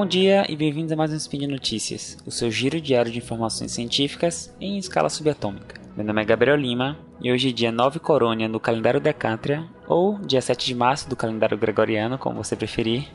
Bom dia e bem-vindos a mais um Spin de Notícias, o seu giro diário de informações científicas em escala subatômica. Meu nome é Gabriel Lima e hoje é dia 9 Corônia no calendário Decátria, ou dia 7 de março do calendário Gregoriano, como você preferir.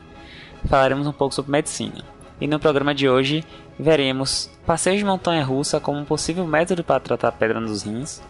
Falaremos um pouco sobre medicina. E no programa de hoje veremos passeio de montanha-russa como um possível método para tratar pedra nos rins,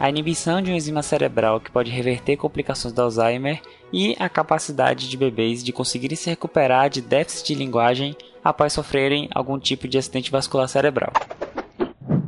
a inibição de uma enzima cerebral que pode reverter complicações do Alzheimer e a capacidade de bebês de conseguirem se recuperar de déficit de linguagem após sofrerem algum tipo de acidente vascular cerebral.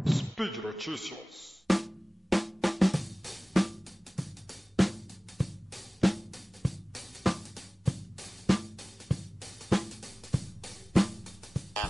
Speed Notícias.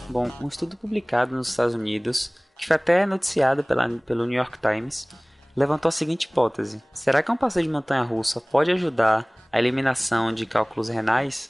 Bom, um estudo publicado nos Estados Unidos, que foi até noticiado pela, pelo New York Times, levantou a seguinte hipótese: será que um passeio de montanha-russa pode ajudar a eliminação de cálculos renais?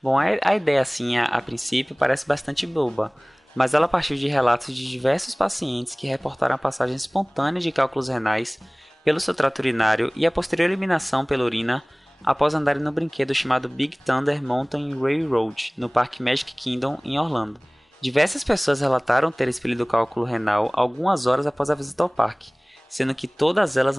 Bom, a, ideia assim, a, a princípio, parece bastante boba, mas ela partiu de relatos de diversos pacientes que reportaram a passagem espontânea de cálculos renais pelo seu trato urinário e a posterior eliminação pela urina após andarem no brinquedo chamado Big Thunder Mountain Railroad no Parque Magic Kingdom em Orlando. Diversas pessoas relataram ter expelido cálculo renal algumas horas após a visita ao parque, sendo que todas elas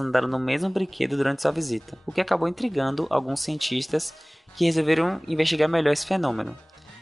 andaram no mesmo brinquedo durante sua visita, o que acabou intrigando alguns cientistas que resolveram investigar melhor esse fenômeno.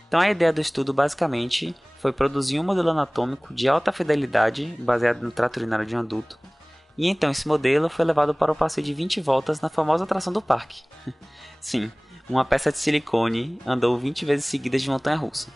Então a ideia do estudo basicamente foi produzir um modelo anatômico de alta fidelidade, baseado no trato urinário de um adulto, e então esse modelo foi levado para o passeio de 20 voltas na famosa atração do parque. Sim, uma peça de silicone andou 20 vezes seguidas de montanha russa.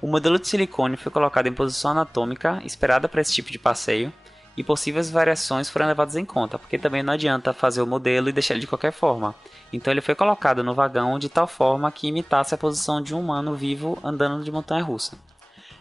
O modelo de silicone foi colocado em posição anatômica esperada para esse tipo de passeio, e possíveis variações foram levadas em conta, porque também não adianta fazer o modelo e deixar ele de qualquer forma. Então ele foi colocado no vagão de tal forma que imitasse a posição de um humano vivo andando de montanha-russa.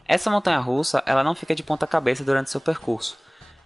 Essa montanha-russa ela não fica de ponta cabeça durante seu percurso,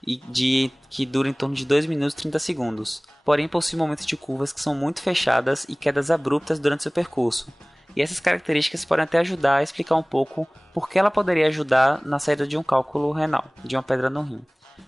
e de que dura em torno de 2 minutos e 30 segundos. Porém, possui momentos de curvas que são muito fechadas e quedas abruptas durante seu percurso. E essas características podem até ajudar a explicar um pouco por que ela poderia ajudar na saída de um cálculo renal, de uma pedra no rim.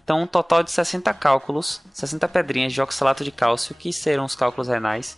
Então, um total de 60 cálculos, 60 pedrinhas de oxalato de cálcio, que serão os cálculos renais,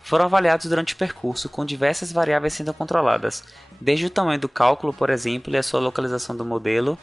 foram avaliados durante o percurso, com diversas variáveis sendo controladas, desde o tamanho do cálculo, por exemplo, e a sua localização do modelo,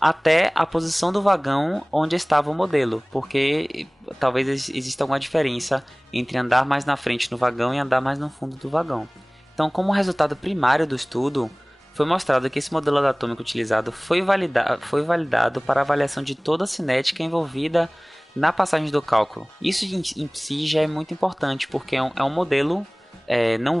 até a posição do vagão onde estava o modelo, porque talvez exista alguma diferença entre andar mais na frente no vagão e andar mais no fundo do vagão. Então, como resultado primário do estudo, foi mostrado que esse modelo anatômico utilizado foi, valida foi validado para avaliação de toda a cinética envolvida na passagem do cálculo. Isso em, em si já é muito importante, porque é um, é um modelo é, não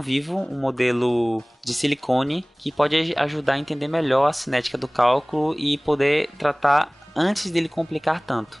vivo, um modelo de silicone que pode ajudar a entender melhor a cinética do cálculo e poder tratar antes dele complicar tanto.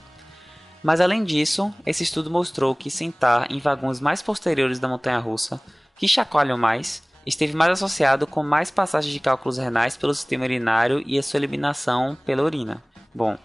Mas além disso, esse estudo mostrou que sentar em vagões mais posteriores da montanha russa, que chacoalham mais, esteve mais associado com mais passagens de cálculos renais pelo sistema urinário e a sua eliminação pela urina. Bom,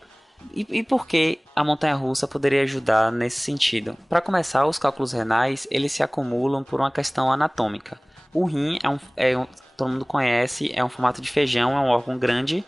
e, e por que a montanha-russa poderia ajudar nesse sentido? Para começar, os cálculos renais eles se acumulam por uma questão anatômica. O rim é um, é um, todo mundo conhece, é um formato de feijão, é um órgão grande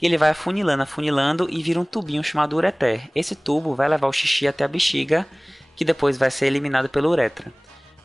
e ele vai afunilando, afunilando e vira um tubinho chamado ureter. Esse tubo vai levar o xixi até a bexiga, que depois vai ser eliminado pela uretra.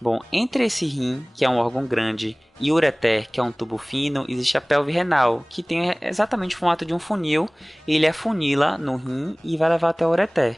Bom, entre esse rim, que é um órgão grande, e o ureter, que é um tubo fino, existe a pelve renal, que tem exatamente o formato de um funil, ele afunila no rim e vai levar até o ureter.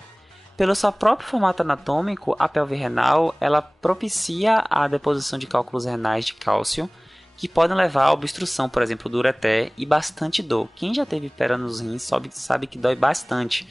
Pelo seu próprio formato anatômico, a pelve renal ela propicia a deposição de cálculos renais de cálcio, que podem levar à obstrução, por exemplo, do ureter e bastante dor. Quem já teve pedra nos rins sabe, sabe que dói bastante.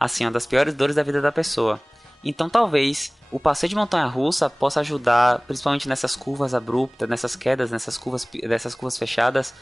Assim, é uma das piores dores da vida da pessoa. Então, talvez o passeio de montanha russa possa ajudar, principalmente nessas curvas abruptas, nessas quedas, nessas curvas, nessas curvas fechadas,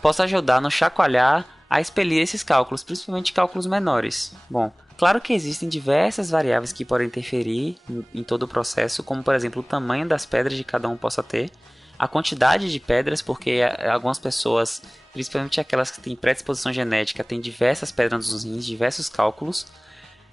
possa ajudar no chacoalhar a expelir esses cálculos, principalmente cálculos menores. Bom, claro que existem diversas variáveis que podem interferir em todo o processo, como por exemplo o tamanho das pedras de cada um possa ter, a quantidade de pedras, porque algumas pessoas, principalmente aquelas que têm predisposição genética, têm diversas pedras nos rins, diversos cálculos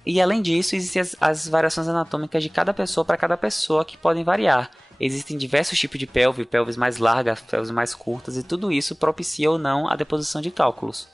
e além disso, existem as, as variações anatômicas de cada pessoa para cada pessoa que podem variar. Existem diversos tipos de pelve, pelves mais largas, pelves mais curtas, e tudo isso propicia ou não a deposição de cálculos.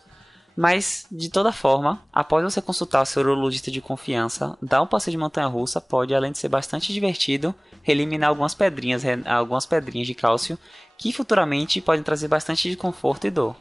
Mas, de toda forma, após você consultar o seu urologista de confiança, dar um passeio de montanha-russa pode, além de ser bastante divertido, eliminar algumas pedrinhas, algumas pedrinhas de cálcio que futuramente podem trazer bastante desconforto e dor.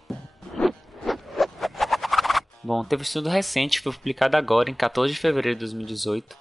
Bom, teve um estudo recente que foi publicado agora, em 14 de fevereiro de 2018,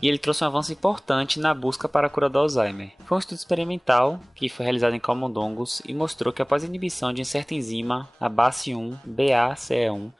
e ele trouxe um avanço importante na busca para a cura do Alzheimer. Foi um estudo experimental que foi realizado em camundongos e mostrou que após a inibição de certa enzima, a BACE1, BACE1,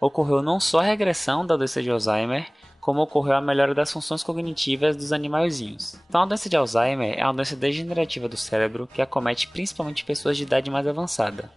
ocorreu não só a regressão da doença de Alzheimer, como ocorreu a melhora das funções cognitivas dos animaizinhos. Então, a doença de Alzheimer é uma doença degenerativa do cérebro que acomete principalmente pessoas de idade mais avançada.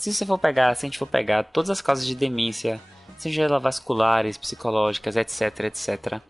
Se você for pegar, se a gente for pegar todas as causas de demência, seja elas vasculares, psicológicas, etc, etc,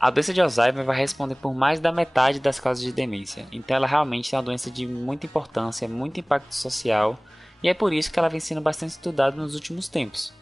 a doença de Alzheimer vai responder por mais da metade das causas de demência, então ela realmente é uma doença de muita importância, muito impacto social, e é por isso que ela vem sendo bastante estudada nos últimos tempos.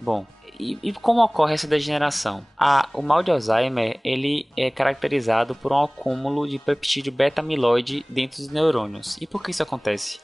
Bom, e, e como ocorre essa degeneração? A, o mal de Alzheimer ele é caracterizado por um acúmulo de peptídeo beta-amiloide dentro dos neurônios. E por que isso acontece?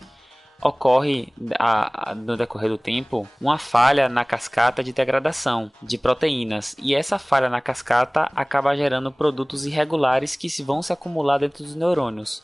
Ocorre a, a, no decorrer do tempo uma falha na cascata de degradação de proteínas e essa falha na cascata acaba gerando produtos irregulares que vão se acumular dentro dos neurônios.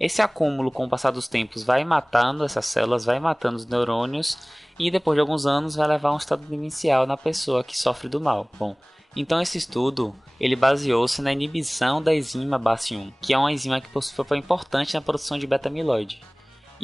Esse acúmulo com o passar dos tempos vai matando essas células, vai matando os neurônios e depois de alguns anos vai levar a um estado demencial na pessoa que sofre do mal. Bom, então esse estudo ele baseou-se na inibição da enzima BACE1, que é uma enzima que possui papel importante na produção de beta-amiloide.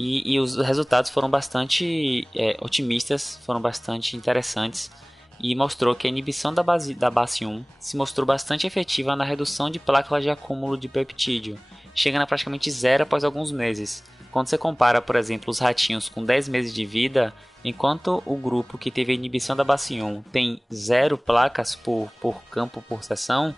E, e os resultados foram bastante é, otimistas, foram bastante interessantes e mostrou que a inibição da base, da base 1 se mostrou bastante efetiva na redução de placas de acúmulo de peptídeo, chegando a praticamente zero após alguns meses. Quando você compara, por exemplo, os ratinhos com 10 meses de vida, enquanto o grupo que teve a inibição da base 1 tem zero placas por, por campo por sessão,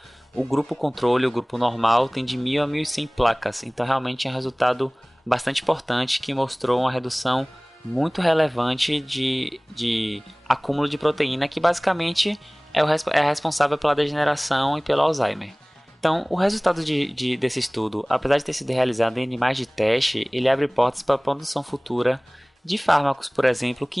o grupo controle, o grupo normal, tem de 1000 a 1100 placas. Então, realmente é um resultado bastante importante que mostrou uma redução muito relevante de, de acúmulo de proteína, que basicamente é, o, é responsável pela degeneração e pelo Alzheimer. Então, o resultado de, de, desse estudo, apesar de ter sido realizado em animais de teste, ele abre portas para a produção futura de fármacos, por exemplo, que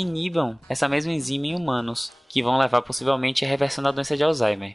inibam essa mesma enzima em humanos, que vão levar possivelmente à reversão da doença de Alzheimer.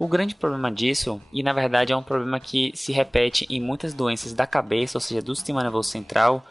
O grande problema disso, e na verdade é um problema que se repete em muitas doenças da cabeça, ou seja, do sistema nervoso central,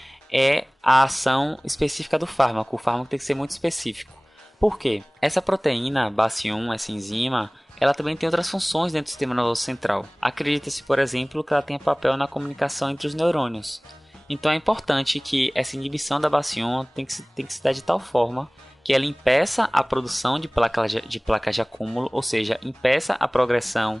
é a ação específica do fármaco. O fármaco tem que ser muito específico. Por quê? Essa proteína BACE1, essa enzima, ela também tem outras funções dentro do sistema nervoso central. Acredita-se, por exemplo, que ela tenha papel na comunicação entre os neurônios. Então é importante que essa inibição da BACE1 tem que, tem que se dar de tal forma que ela impeça a produção de placas de, placas de acúmulo, ou seja, impeça a progressão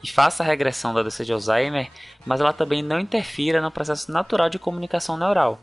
e faça a regressão da doença de Alzheimer, mas ela também não interfira no processo natural de comunicação neural,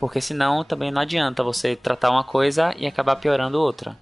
porque senão também não adianta você tratar uma coisa e acabar piorando outra.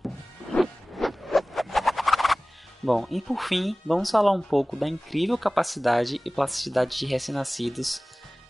Bom, e por fim, vamos falar um pouco da incrível capacidade e plasticidade de recém-nascidos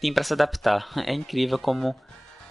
tem para se adaptar. É incrível como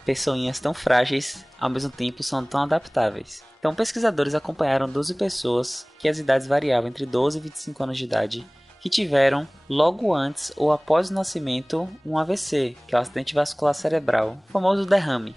pessoinhas tão frágeis ao mesmo tempo são tão adaptáveis. Então, pesquisadores acompanharam 12 pessoas que as idades variavam entre 12 e 25 anos de idade que tiveram logo antes ou após o nascimento um AVC, que é o acidente vascular cerebral, famoso derrame.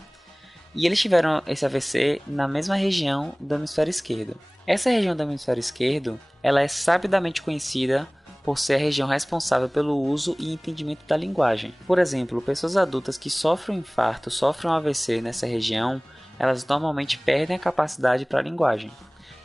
E eles tiveram esse AVC na mesma região do hemisfério esquerdo. Essa região do hemisfério esquerdo, ela é sabidamente conhecida por ser a região responsável pelo uso e entendimento da linguagem. Por exemplo, pessoas adultas que sofrem um infarto, sofrem um AVC nessa região, elas normalmente perdem a capacidade para a linguagem.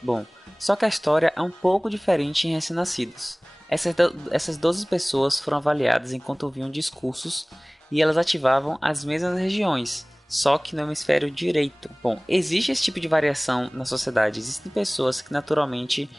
Bom, só que a história é um pouco diferente em recém-nascidos. Essas, essas 12 pessoas foram avaliadas enquanto ouviam discursos e elas ativavam as mesmas regiões, só que no hemisfério direito. Bom, existe esse tipo de variação na sociedade. Existem pessoas que naturalmente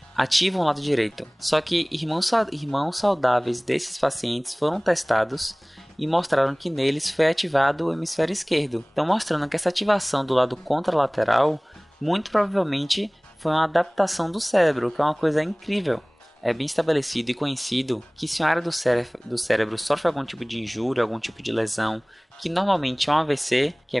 ativam o lado direito. Só que irmãos, irmãos saudáveis desses pacientes foram testados e mostraram que neles foi ativado o hemisfério esquerdo. Então, mostrando que essa ativação do lado contralateral muito provavelmente foi uma adaptação do cérebro, que é uma coisa incrível. É bem estabelecido e conhecido que se uma área do cérebro, do cérebro sofre algum tipo de injúria, algum tipo de lesão, que normalmente é um AVC, que é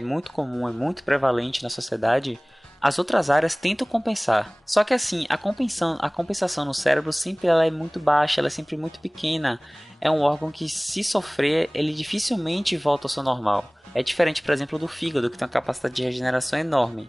muito comum, é muito prevalente na sociedade, as outras áreas tentam compensar. Só que assim, a compensação, a compensação no cérebro sempre ela é muito baixa, ela é sempre muito pequena. É um órgão que se sofrer, ele dificilmente volta ao seu normal. É diferente, por exemplo, do fígado, que tem uma capacidade de regeneração enorme.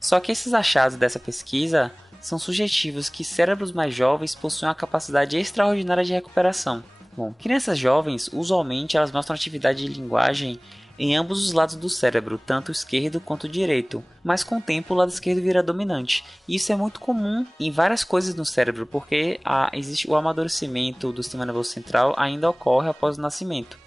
Só que esses achados dessa pesquisa são subjetivos que cérebros mais jovens possuem uma capacidade extraordinária de recuperação. Bom, crianças jovens, usualmente elas mostram atividade de linguagem em ambos os lados do cérebro, tanto esquerdo quanto direito, mas com o tempo o lado esquerdo vira dominante. Isso é muito comum em várias coisas no cérebro, porque a, existe o amadurecimento do sistema nervoso central ainda ocorre após o nascimento.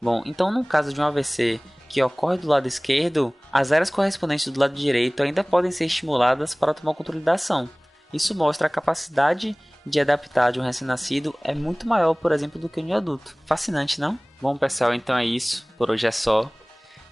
Bom, então no caso de um AVC que ocorre do lado esquerdo, as áreas correspondentes do lado direito ainda podem ser estimuladas para tomar o controle da ação. Isso mostra a capacidade de adaptar de um recém-nascido é muito maior, por exemplo, do que de um adulto. Fascinante, não? Bom, pessoal, então é isso. Por hoje é só.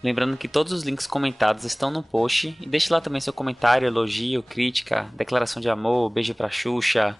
Lembrando que todos os links comentados estão no post e deixe lá também seu comentário, elogio, crítica, declaração de amor, beijo pra Xuxa,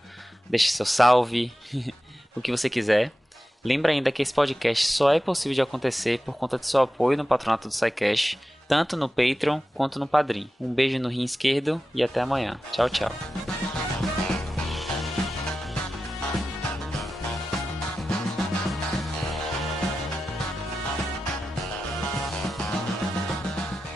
deixe seu salve, o que você quiser. Lembra ainda que esse podcast só é possível de acontecer por conta de seu apoio no patronato do SciCash, tanto no Patreon quanto no Padrim. Um beijo no rim esquerdo e até amanhã. Tchau, tchau.